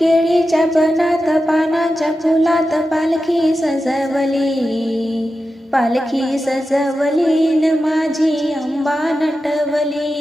केळीच्या बनात पानाच्या फुलात पालखी सजवली. पालखी सजवली माझी अंबा नटवली.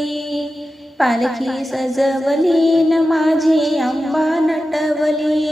पालखी सजवली माझी अंबा नटवली.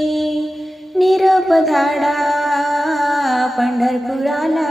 निरोप धाडा पंढरपुराला.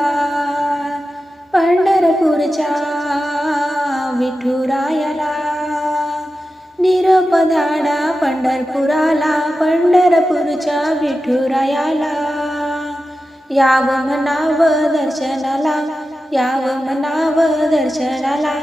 पंढरपूरच्या विठुरायाला निरोप धाडा पंढरपुराला पंढरपूरच्या विठुरायाला. याव म्हणाव दर्शनाला याव म्हणाव दर्शनाला.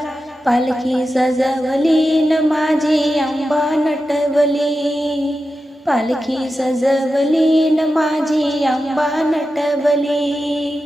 पालखी सजवली न माझी अंबा नटवली पालखी सजवली न माझी अंबा नटवली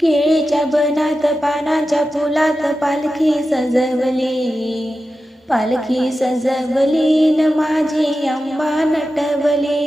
केळीच्या बनात पानाच्या फुलात पालखी सजवली पालखी सजवली न माझी अंबा नटवली.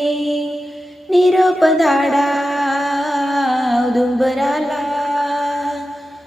निरोप धाडा औदुंबराला.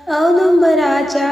औदुंबराच्या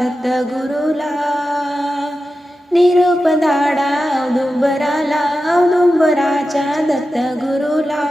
दत्त गुरुला. निरोप धाडा औदुंबराला औदुंबराच्या दत्त गुरुला.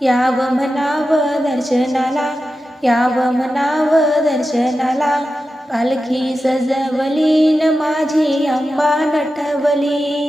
याव म्हणाव दर्शनाला याव म्हणाव दर्शनाला. पालखी सजवली न माझी अंबा नटवली.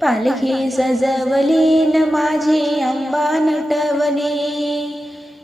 पालखी सजवली न माझी अंबा नटवली.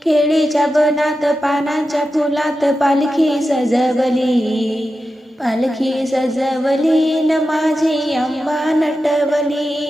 केळीच्या बनात पानाच्या फुलात पालखी सजवली. पालखी सजवली न माझी अंबा नटवली.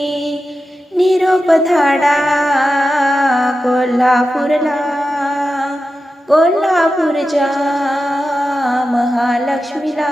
निरोप धाडा कोल्हापूरला. कोल्हापूरच्या महालक्ष्मीला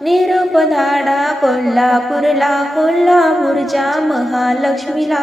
निरोप धाडा कोल्हापूरला कोल्हापूरच्या महालक्ष्मीला.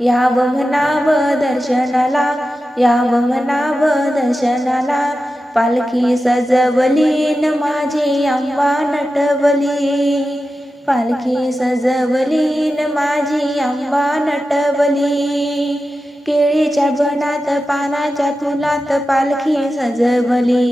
याव म्हणाव दर्शनाला याव म्हणाव दर्शनाला. पालखी सजवली न माझी अंबा नटवली. पालखी सजवली न माझी अंबा नटवली. केळीच्या बनात पानाच्या फुलात पालखी सजवली.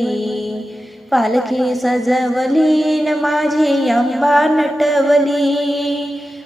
पालखी सजवली न माझी अंबा नटवली.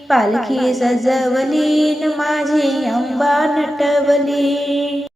पालखी सजवली न माझी अंबा नटवली.